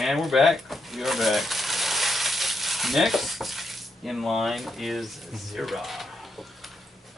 And we're back. We are back. Next in line is Zira.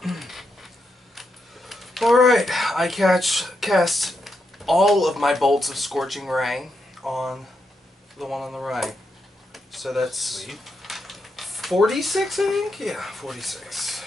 Alright, I catch cast all of my bolts of scorching ray on the one on the right. So that's Sweet. 46, I think? Yeah, 46.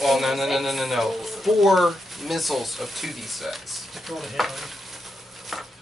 Well, no, no, no, no, no, no. Four missiles of 2d6. Roll the hit on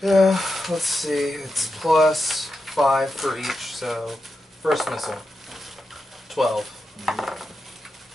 Yeah, let's see. It's plus five for each, so first missile. 12.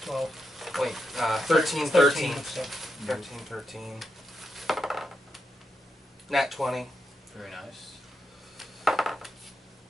12. Wait, uh, 13, 13. 13. so 13, 13. Nat 20. Very nice.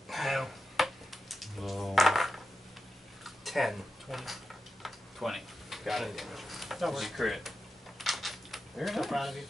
now, Low 10. 20. 20. Got it. That Did works. you crit? Very So proud of you.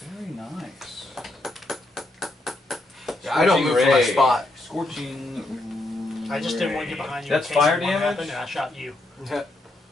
Very nice. Yeah, I don't move from my Ray. spot. Scorching. I just didn't want to get behind you. That's in case fire one damage. happened and I shot you.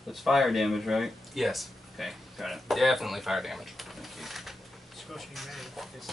That's fire damage, right? yes, Okay, got it. definitely fire damage. Thank you. Scorching ray is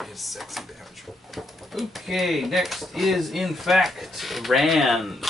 It is sexy damage. Okay, next is in fact Rand.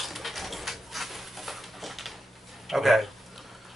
Okay.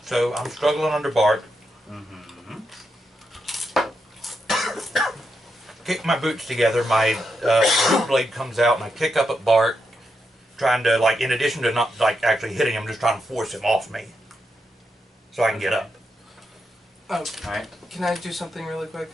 So I'm struggling under Bart. Mm-hmm. Kick my boots together. My uh, boot blade comes out, and I kick up at Bart, trying to like, in addition to not like actually hitting him, just trying to force him off me, so I can get up. Oh, Alright. can I do something really quick?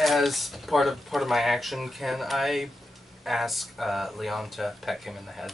As part of part of my action, can I ask uh, Leon to peck him in the head?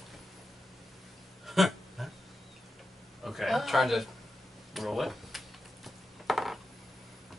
Okay. Uh, trying to. Roll it.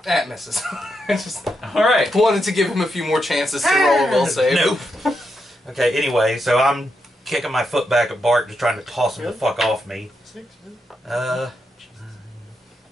That misses. I just Alright. wanted to give him a few more chances to roll a will save. Nope. okay. Anyway, so I'm kicking my foot back at Bart, just trying to toss him the fuck off me. six. isn't? Uh,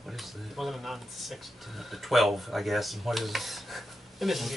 what is the It wasn't a nine, it's a six. the twelve? I guess. And what is It misses you.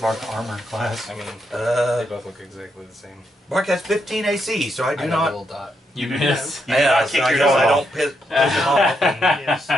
Mark armor class. I mean, uh? they both look exactly the same. Mark has 15 AC, so I do I not. little dot. You missed. Yeah, not so kick I your guess I don't piss, piss him off. and Yes.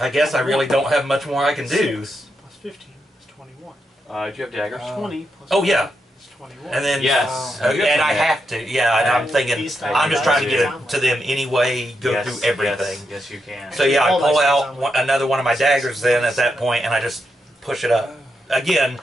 I guess I really don't have much more I can do. Six plus 15 is 21. Uh, do you have daggers? Uh, 20 plus Oh, yeah. 1 21. And then yes. Uh, You and I have to, yeah. And I'm thinking, I'm just trying to get to them anyway, go yes, through everything. Yes, yes, you can. So yeah, I pull out one, another one of my daggers then at that point, and I just push it up. Again,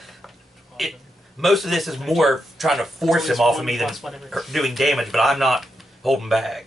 it- most of this is more trying to force him off of me than Plus whatever. cur- doing damage, but I'm not holding back.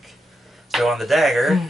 So on the dagger,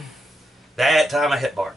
that time I hit Barq.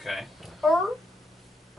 okay.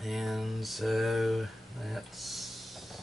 And so that's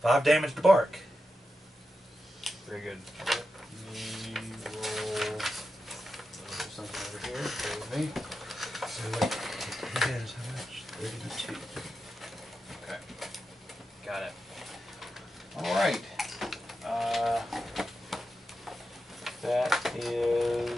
five damage to Barq. Very good. Let roll uh, something over here. Bear with me. So wait, he has how much? Thirty-two. Okay. Got it. All right. Uh, that is.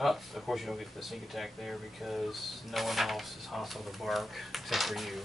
Oh, of course you don't get the sneak attack there because no one else is hostile to Barq except for you.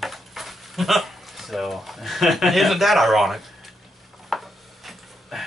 so. Isn't that ironic?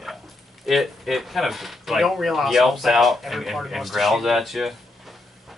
Yeah. It it kind of You like don't realize yelps out and, and, and growls at you,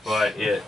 but it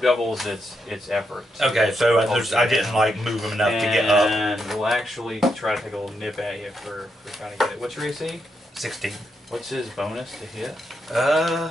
doubles its its effort. Okay, so I, there's, I didn't like move him enough to get up. And we'll actually try to take a little nip at you for, for trying to get it. What's your AC? Sixteen. What's his bonus to hit? Uh,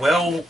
well,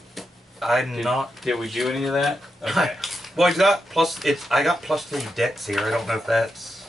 I'm Did, not. Did we do any of that? Okay. Well, he's got plus. It's I got plus three dex here. I don't know if that's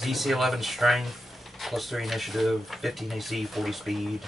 DC 11 strength, plus three initiative, 15 AC, 40 speed.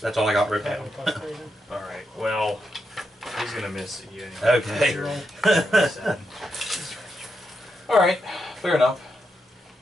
That's all I got written down. Plus three then. All right. Well, he's gonna miss you anyway. Okay. All right. Fair enough.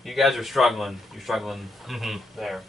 You guys are struggling. You're struggling hmm there.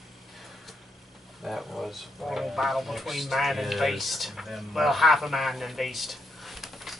That was Little battle Next between man and beast. them- Well, half a man and beast.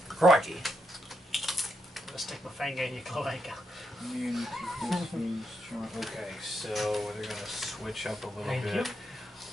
Crikey. I'm gonna stick my finger in your cloaca. Okay, so we're gonna switch up a little Thank bit. you.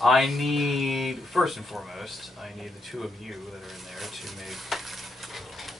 I need first and foremost, I need the two of you that are in there to make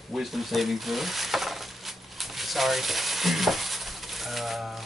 wisdom saving throws. Sorry. Um,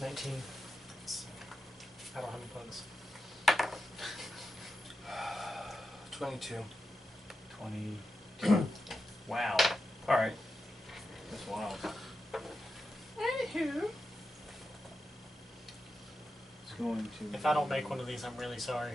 19. I don't have bugs. 22. Twenty. wow. All right. That's wild. Anywho. It's going to. If I don't make one of these, I'm really sorry.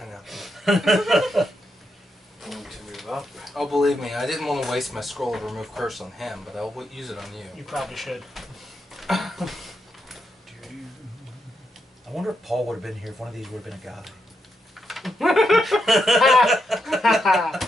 I know. Going to move up. Oh, believe me, I didn't want to waste my scroll of remove curse on him, but I'll w- use it on you. You probably should. I wonder if Paul would have been here if one of these would have been a guy.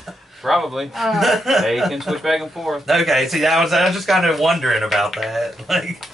Probably. they can switch back and forth. Okay, see, that was I was just kind of wondering about that. Like,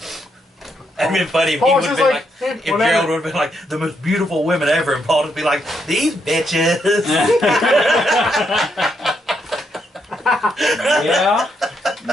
that'd been funny if he would have been like, like, "Eh, if whatever." Gerald would have been like the most beautiful women ever, and Paul would be like, these bitches. yeah.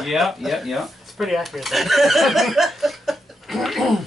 Yeah. Yeah. Yeah. It's pretty accurate.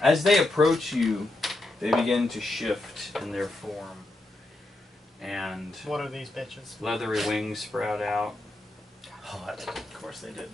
As they approach you, they begin to shift in their form, and what are these bitches? leathery wings sprout out. Hot. Of course they did.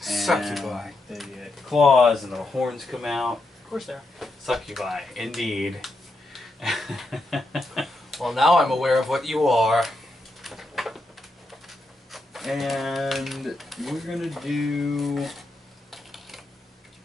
Succubi. They get claws and little horns come out. Of course they are. Succubi, indeed. Well, now I'm aware of what you are. and we're gonna do.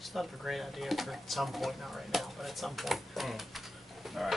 It's not a great idea for at some point, not right now, but at some point. Hmm. All right.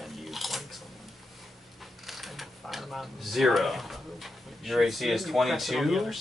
Have you blanks on them? And fire them out. and- Zero. Your AC is You press it on the 22?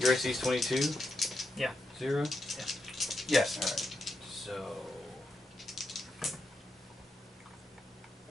Your AC is 22. Yeah. Zero. Yes. All right. So.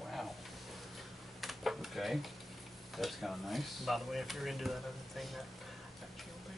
Wow. Okay. That's kind of nice. By the way, if you're into that other thing, that, that shield thing.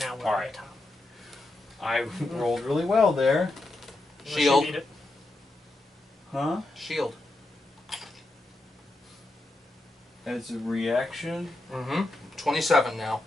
Now we're All at right. the top. I rolled really well there. Unless you Shield. need it. Huh? Shield. As a reaction, Mm-hmm. 27 now.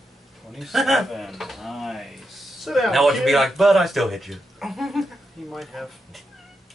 27. nice. Sit down. Now what you be like, but I still hit you. You might have.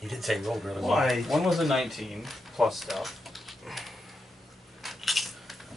You did say you rolled really well. Why? One was a 19 plus stuff,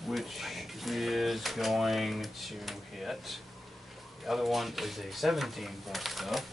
which is going to hit. The other one is a 17 plus stuff,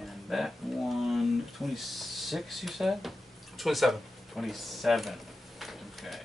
and that one 26. You said 27. 27. Okay.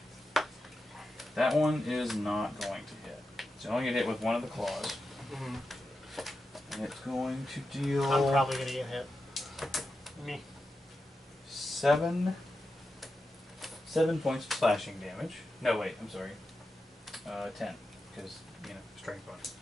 That one is not going to hit. It's only gonna hit with one of the claws, Mm-hmm. and it's going to deal. I'm probably gonna get hit. Me. seven seven points of slashing damage. No, wait, I'm sorry. Uh, ten, because you know strength bonus.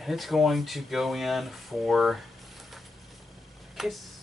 And it's going to go in for kiss.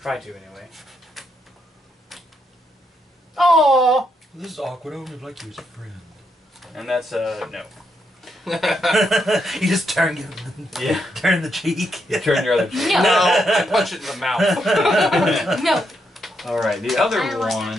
Try to anyway. Oh. This is awkward. I would like you as a friend. And that's uh no. you just turn your Yeah. turn the cheek. You turn your other cheek. No, I punch it in the mouth. No. All right, the other one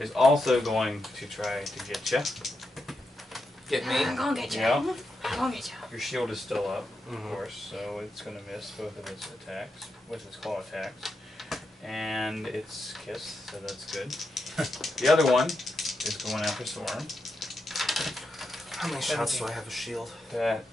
is also going to try to get you. Get me. I'm gonna get you. Yeah. I'm gonna get you. Your shield is still up, of Mhm. course, so it's going to miss both of its attacks, with its claw attacks. And it's kiss, so that's good. the other one is going after Storm. How many shots do I have a shield? That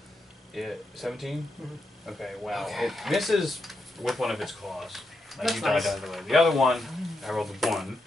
it 17? Mhm. Okay, wow. Okay. It misses with one of its claws. Like That's you died nice. out of the way. The other one, I rolled a one.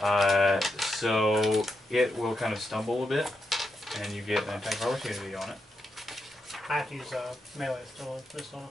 Uh, so it will kind of stumble a bit, and you get an attack of opportunity on it. I have to use uh, melee still on this one.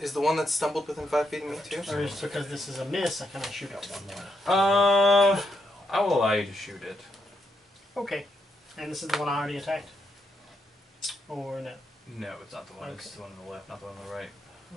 Is the one that stumbled within five feet of me too? Or just because this is a miss, I cannot shoot it one more. Uh, I will allow you to shoot it. Okay. And this is the one I already attacked? Or no? No, it's not the one. It's Okay. the one on the left, not the one on the right.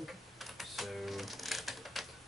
Okay. So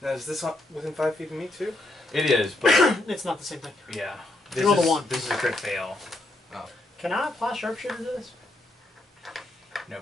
Now, is this on, within five feet of me too? it is, but It's not the same thing. yeah, this Roll the is one. this is a crit fail. Can I apply sharpshooter to this? No,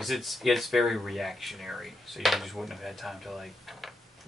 because it's it's very reactionary, so you just wouldn't have had time to like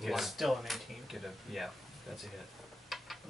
get It's a, still an 18. get a yeah, that's a hit.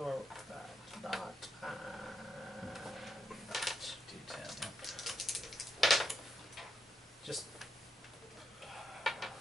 Or that, dot, uh, D10. Yeah. just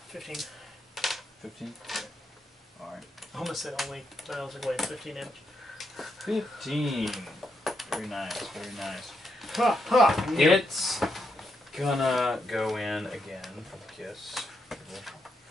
15. Fifteen. All right. I almost said only, but I was like, wait, 15 damage. Fifteen. Very nice. Very nice. Ha ha! It's gonna go in again for the kiss. Little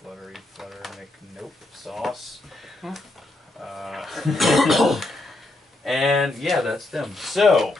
Fluttery, flutter, Nick, nope, sauce. Uh, and yeah, that's them. So,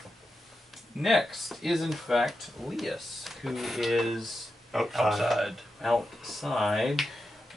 next is in fact Leas, who is Outside. outside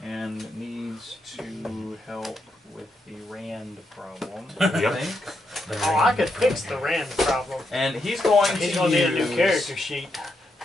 and needs to help with the Rand problem. I Yep. think. Oh, I could fix the rand problem. And he's going He's to gonna need a use, new character sheet.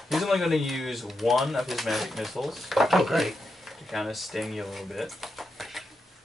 He's only going to use one of his magic missiles Oh, great. to kind of sting you a little bit.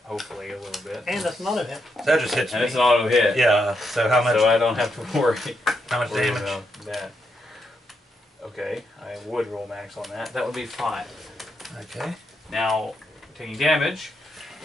Hopefully, a little bit. And that's another hit. That just hits And me. it's an auto hit. Yeah. So how much? So I don't have to worry, how much worry damage? about that. Okay, I would roll max on that. That would be five. Okay. Now, taking damage,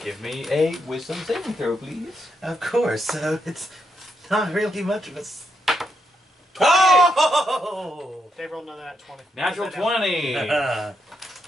give me a wisdom saving throw, please. Of course. So it's not really much of a. s- 20! Oh! Dave rolled another at 20. Natural Put that down. 20! Uh,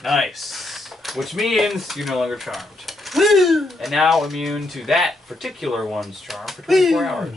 nice. Which means you're no longer charmed. Woo! And now immune to that particular one's charm for 24 hours.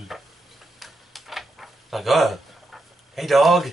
Like, oh, hey dog.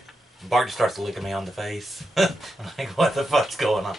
Bart just starts licking me on the face. I'm like, what the fuck's going on?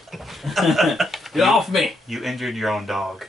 Get off me! You injured your own dog.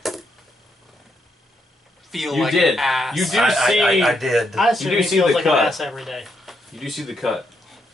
Feel You like did. an ass. You do I, see. I, I, I did. I assume do he see feels the like cut. an ass every day. You do see the cut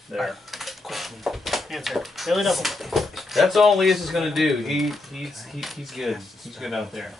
there. Question. Answer. Billy Double. That's all Elias is gonna do. He he's he, he's good. He's good out there.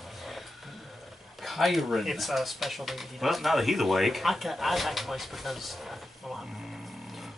Kairon. It's a special thing he Well, does. now that he's awake, I, ca- I attack twice because. Mm. Well, I'm-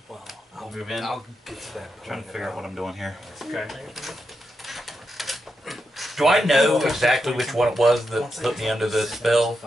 Well, I'll Move in. I'll get to that. I'm trying to figure out what I'm doing here. okay. Do I know exactly which one it was that put me under the spell?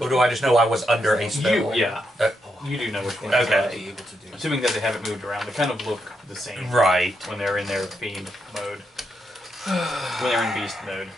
Or do I just know I was under a spell? You yeah. Uh, You do know which one. Okay. Able to do. Assuming that they haven't moved around, they kind of look the same right. when they're in their fiend mode. when they're in beast mode.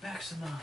Maximize.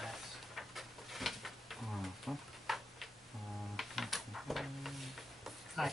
Hi.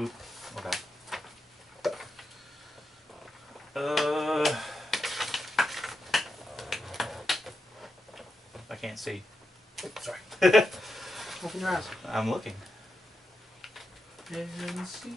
Oop. Okay. Uh. I can't see. Sorry. Open your eyes. I'm looking. And see.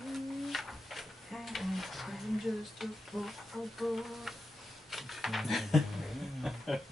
I'm just a poor boy.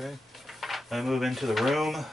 Okay. I move into the room.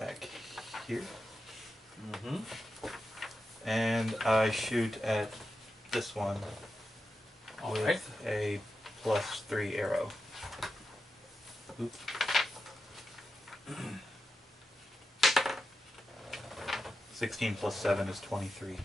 Back here. Mm-hmm. And I shoot at this one All with right. a plus three arrow. Oop. Sixteen plus seven is twenty-three.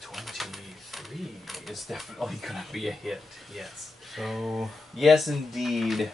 23 is definitely going to be a hit. Yes. So Yes, indeed.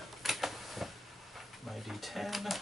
my D10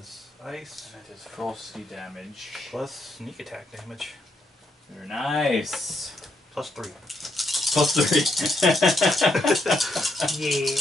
plus ice That is frosty damage. plus sneak attack damage Very nice. plus three. Plus three. Yeah.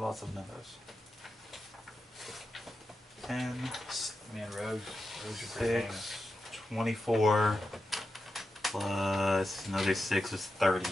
Lots of numbers. Ten, Man, rogues, rogues are pretty famous. six, twenty-four, plus another six is thirty.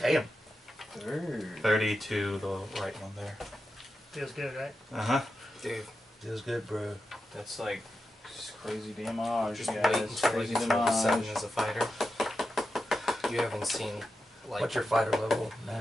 Damn. Third. Thirty to the right one there. Feels good, right? Uh huh. Dave, Feels good, bro. That's like just crazy damage, just guys. wait until crazy get to level seven as a fighter. You haven't seen like What's your fighter level now?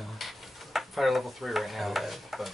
fighter level three right now, Okay. but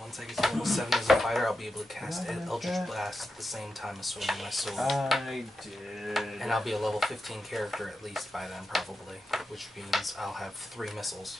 once I get to level seven as a fighter, I'll be able to cast Ed- Eldritch Blast at the same time as swinging my sword. I did. And I'll be a level 15 character at least by then, probably. Which means I'll have three missiles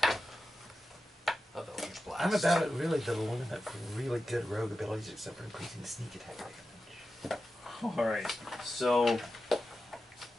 of Blast. I'm about it really the limit for really good rogue abilities except for increasing sneak attack damage. Alright, so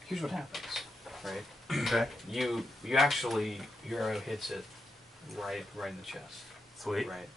here's what happens, right? Okay. You you actually your arrow hits it right right in the chest. Sweet. Right.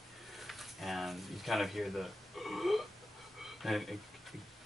And you kind of hear the and it, it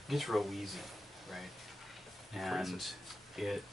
gets real wheezy, right? And it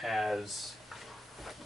has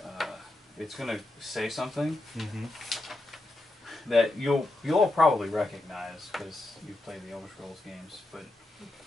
uh, it's gonna say something Mm-hmm. that you'll you'll probably recognize because you've played the Elder Scrolls games, but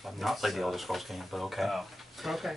I've not played the Elder Scrolls game, but okay. Oh. Okay.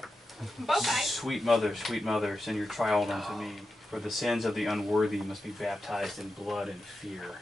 Okay. Sweet mother, sweet mother, send your child unto me. For the sins of the unworthy must be baptized in blood and fear.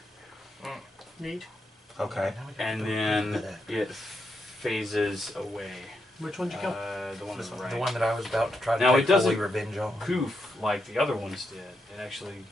Neat. Okay. And then it phases away. Which one'd you kill? Uh, the one This on the one, right. the one that I was about to try to Now, take it doesn't- holy revenge on. poof like the other ones did. It actually,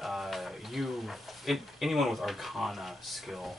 uh, you, it, anyone with Arcana skill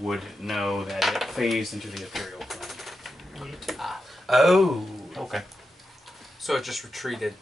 would know that it phased into the ethereal plane. Neat. Oh. Okay. So it just retreated.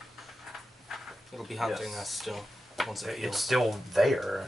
It'll be hunting Yes. us still once it It's still there.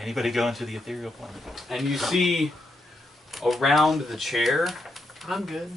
Anybody go into the ethereal plane? And you see around the chair, I'm good.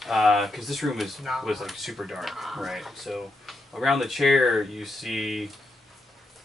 because this room is Nah. was like super dark, right? So around the chair, you see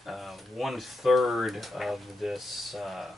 uh, one third of this uh,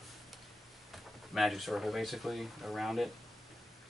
magic circle, basically around it,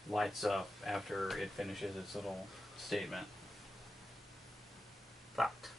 lights up after it finishes its little statement. Fucked.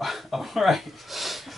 All right.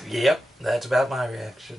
Yep, that's about my reaction.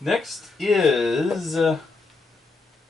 Next is uh,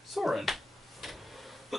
Soran.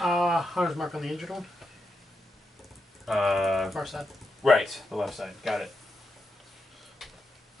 Uh, hunter's mark on the injured one. Uh, Far side. right, the left side. Got it.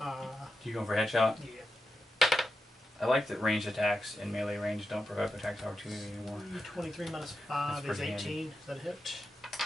Uh, You going for a headshot? yeah. I like that ranged attacks in melee range don't provoke attacks of opportunity anymore. 23 minus 5 That's is pretty 18. handy. Is that a hit?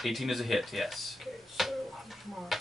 18 is a hit, yes. Okay, so hunter's mark.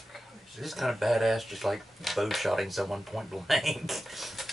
is kind of badass, just like bow shotting someone point blank.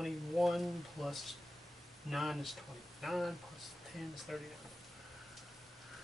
21 plus 9 is 29 plus 10 is 39.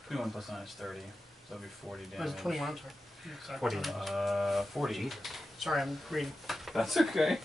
21 plus 9 is 30. So that'll be 40 Oh, is damage. it 21? I'm sorry. Yeah, sorry. 40 Uh, 40. Sorry, I'm reading. That's okay.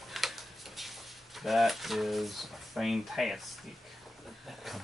That is fantastic.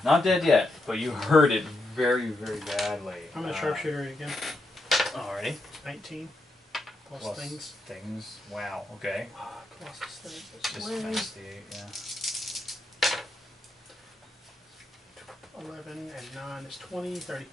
Not dead yet, but you heard it very, very badly. I'm a to Uh, sharpshooter again. Alrighty. 19 plus, Plus things. Things. Wow. Okay. Plus this thing. Just Way. minus the eight, yeah. 11 and 9 is 20, 30.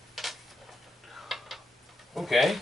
Okay.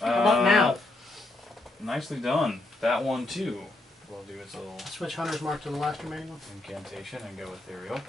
How about Uh, now? Nicely done. That one too. We'll do its little Switch hunter's mark to the last remaining one. incantation and go ethereal.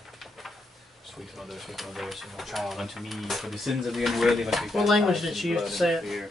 Sweet mother, sweet mother, send your child unto me, for the sins of the unworthy must be What language did she use to say and it? fear.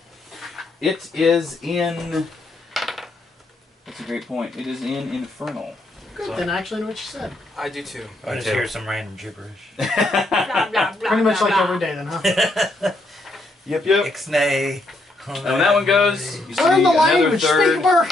It is in. That's a great point. It is in infernal. Good, So- then I actually know what you said. I do too. I just too. hear some random gibberish. Blah, blah, blah, Pretty much like every day then, huh? Yep, yep. Ixnay. And when that one goes, you see Learn the another language, third, more!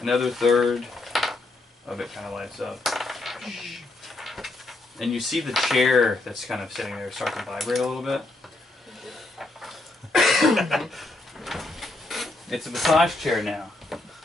another third of it kind of lights up. And you see the chair that's kind of sitting there start to vibrate a little bit. it's a massage chair now.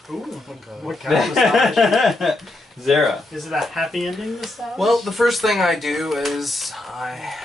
Ooh, what kind of massage? Zara. Is it a happy ending massage? Well, the first thing I do is I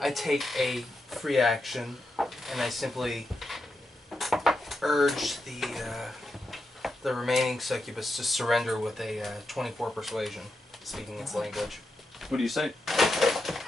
I take a free action and I simply urge the uh, the remaining succubus to surrender with a uh, 24 persuasion, speaking its language. What do you say?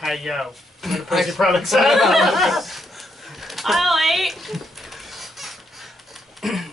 Hey yo. Way to praise your products. I'll wait.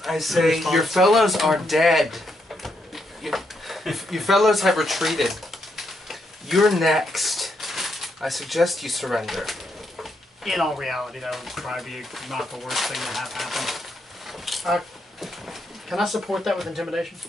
I say, your fellows are dead. You, your fellows have retreated. You're next. I suggest you surrender. In all reality, that would probably be not the worst thing to have happen. Uh, can I support that with intimidation?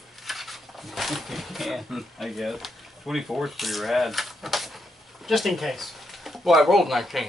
You can, I guess. 24 is pretty rad. Just in case. Well, I rolled 19.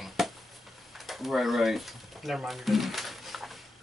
Right, right. Never mind, you're good.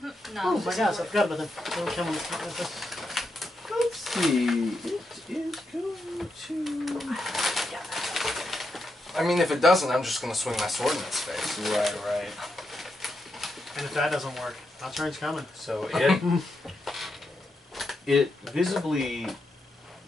No. Oh my gosh, I forgot about them. They were killing me. Let's see. It is going to. I mean, if it doesn't, I'm just gonna swing my sword in its face. Right, right. And if that doesn't work, my turn's coming. So it it visibly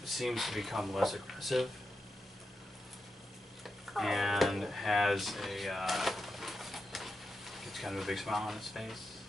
seems to become less aggressive and has a uh, it's kind of a big smile on its face.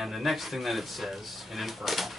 And the next thing that it says in Infernal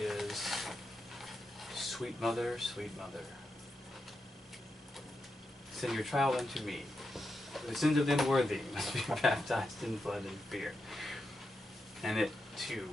is Sweet mother, sweet mother. Send your child unto me. The sins of the unworthy must be baptized in blood and fear. And it too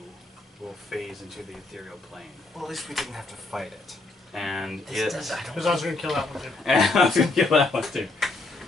will phase into the ethereal plane. Well, at least we didn't have to fight it. And This it. does, I. Because I was gonna kill that one too. And I was gonna kill that one too.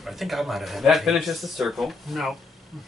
I think I might have had. That finishes the circle. No, Great.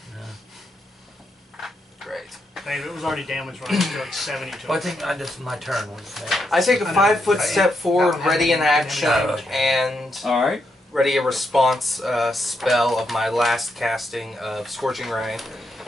Dave, it was already damaged when I was like 70 to Well, I think I just my turn was next. I take a five foot I- step forward, I- ready in action, and Alright. ready a response uh, spell of my last casting of Scorching Ray.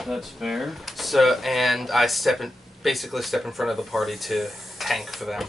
That's fair. So, and I step in, basically step in front of the party to tank for them.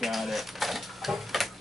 Got it.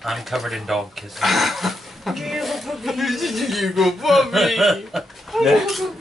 I'm covered in dog kisses. you go puppy. Uh,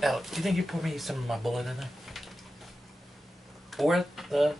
hey, Alex, do you think you pour me some of my bullet in there? Or the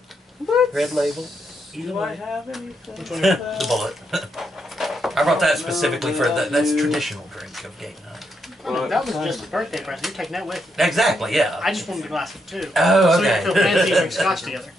red label? do I have anything? Which one? the bullet. I brought that specifically for the, that's traditional drink of gay night. No, that was just a birthday present. You're taking that with you. Exactly, yeah. I just wanted a glass of two. Oh, okay. So we can feel fancy and drink scotch together.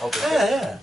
I'll take it. Yeah, yeah.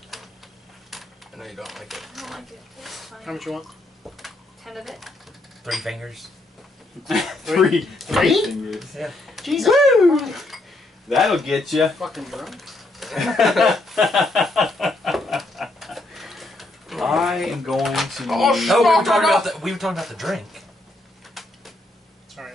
I know you don't like it. I don't like it. It's How fine. much you want? Ten of it. Three fingers. Three. Three? fingers. Yeah. Jesus. That'll get you. Fucking drunk. I am going to. Oh, use- Oh, we were talking about the we were talking about the drink. Sorry.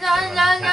No, no, no, no, no, no.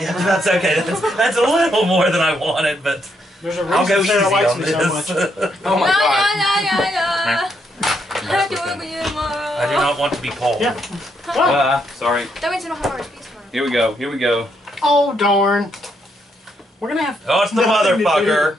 Yeah, that's okay. That's, that's a little more than I wanted, but There's a I'll go easy Sarah likes on me this. so much. Oh my no, god. no, no, no, no. I do it with you tomorrow. I do not want to be Paul. Yeah. What? Ah, sorry. That means I don't have RSP tomorrow. Here we go. Here we go. Oh, darn. We're gonna have. Oh, it's the Nothing to do. motherfucker.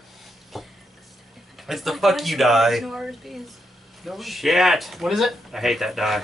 It's the fuck you die. Shit. What is it? I hate that die.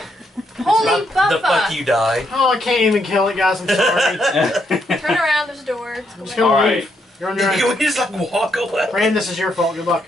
Holy The fuck you die. Oh, I can't even kill it, guys. I'm sorry. Turn around, there's a door. Let's go Let's back. go. All right. You're on your Can own. we just like walk away? Rand, this is your fault. Good luck.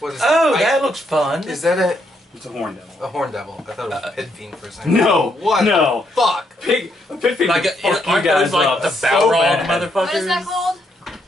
What is Oh, I- that looks fun. Is that a, It's a horn devil. a horn devil? I thought it was Uh, a pit fiend for a second. No. What? No. Fuck. Pig. A pit fiend. Like, would fuck you guys those like up the so Balrog motherfuckers? What is that called?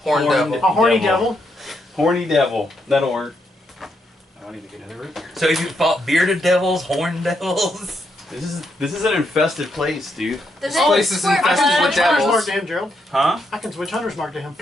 Horn, Horn devil. A horny Devil. devil. Horny devil. That'll work. I need to get another root beer. So if you fought bearded devils, horn devils. This is this is an infested place, dude. Does This it place is infested I blood? with can switch Hunter's devils. mark to him, Gerald. Huh? I can switch Hunter's mark to him.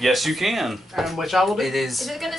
Yes, you can. Um, which I will do. It Is is it gonna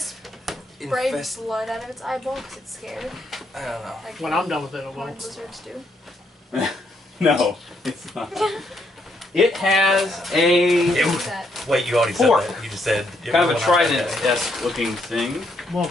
spray infest. blood out of its eyeball because it's scared? I don't know. Like When I'm done with it, it horned will. lizards do. No, it's not. It has a It Look that. wait, you already Fork. said that. You just said it kind of a was when I- trident-esque looking thing. Well,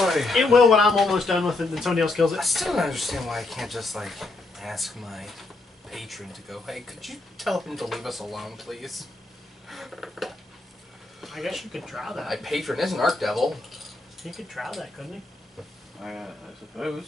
Boy. it will when I'm almost done with it and somebody else kills it. I it. still don't understand why I can't just like ask my patron to go. Hey, could you tell him to leave us alone, please? I guess you could try that. My that. patron is an arc devil. He could try that, couldn't he? I, uh, I suppose.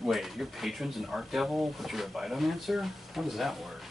Wait, your patron's an arc devil, but you're a vitomancer? How does that work?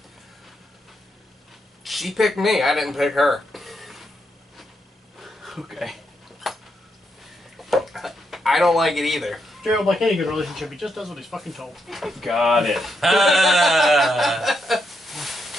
She picked me. I didn't pick her. Okay. I don't like it either. Gerald, like any good relationship, he just does what he's fucking told. Got it.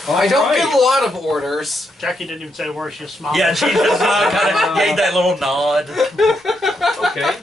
I don't Alright. give a lot of orders. Jackie didn't even say a word. She just smiled. yeah, she just uh, kind of gave that little nod. Okay.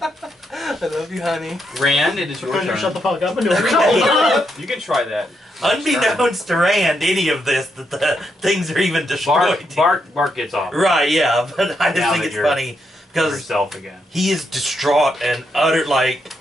I love you, honey. Rand, it is your Because you turn. shut the fuck up and do it. You can try that. Unbeknownst to Rand, any of this, that the things are even destroyed. Bark, bark, bark gets off. Right, yeah, but I just Now think it's funny because Yourself again. he is distraught and utter like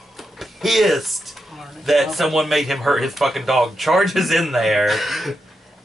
pissed that someone made him hurt his fucking dog. Charges in there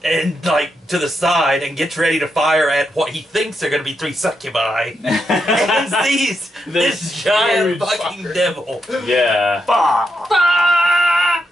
and like to the side and gets ready to fire at what he thinks are going to be three succubi and sees this giant fucking fucker. devil. Yeah.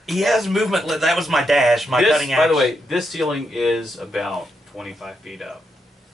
He has movement. That was my dash, my this, cutting by the way, this ceiling is about 25 feet up.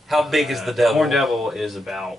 how big is the Uh, devil? Horn devil is about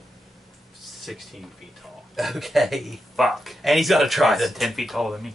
16 feet tall. Okay, Fuck. and he's got a He's trident. ten feet taller than me.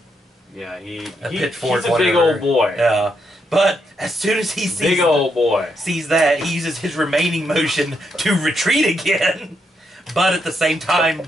Yeah, he, A he pitchfork, he's a big old boy. Yeah, but as soon as he sees Big old boy. sees that, he uses his remaining motion to retreat again, but at the same time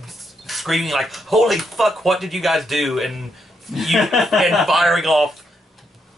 screaming like, "Holy fuck! What did you guys do?" and you and firing off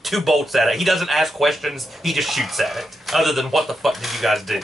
two bolts at it. He doesn't ask questions; he just shoots at it. Other than, "What the fuck did you guys do?"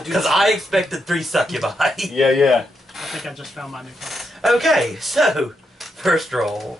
Because I expected three succubi. Yeah, yeah. I think I just found my new phone. okay, so First roll.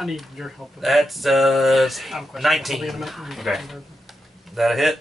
I need your help. with That's uh, I have a 19. I'll leave it a minute. Okay. is that a hit?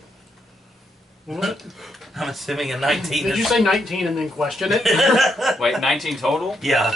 What? I'm assuming a 19. Did is- you say 19 and then question it? Wait, 19 total? Yeah.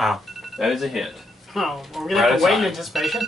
Oh, That is a hit. oh, we We're gonna out have to wait in time. anticipation?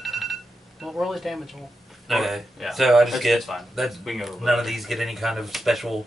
What roll is damage roll? Okay. Yeah. So I just That's- get that's fine. that's We can go over none of these get any kind of special.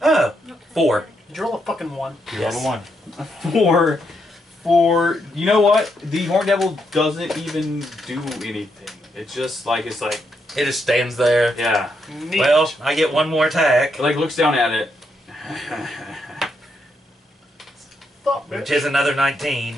Oh, four. Did you roll a fucking one? you Yes. rolled a one. For, for, you know what? The Horn Devil doesn't even do anything. It's just like, it's like, It just stands there. yeah. Neat. Well, I get one more attack, It like looks down at it. Fuck, which is another 19.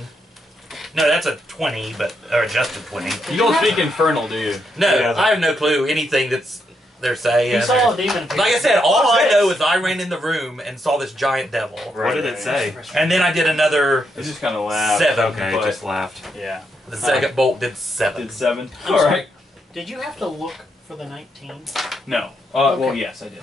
No, that's a 20, but or adjusted 20. you don't speak Infernal, do you? No, Yeah. I have no clue anything that's they're saying. You saw a demon. like I said, all What's I this? know is I ran in the room and saw this giant devil, What did it say? and then I did another. It just kind of laughed. Seven. Okay, But- just laughed. Yeah. The second bolt did seven. Did seven. I'm All sorry. right. Did you have to look for the 19? No. Uh, Well, yes, I did.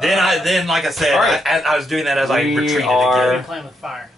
Then I then like I said, All right. I, I was doing that as I We retreated are- again. Playing with fire.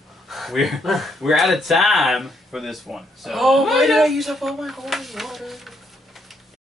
We're we're out of time for this one. So. Oh, why did I use up all my holy water?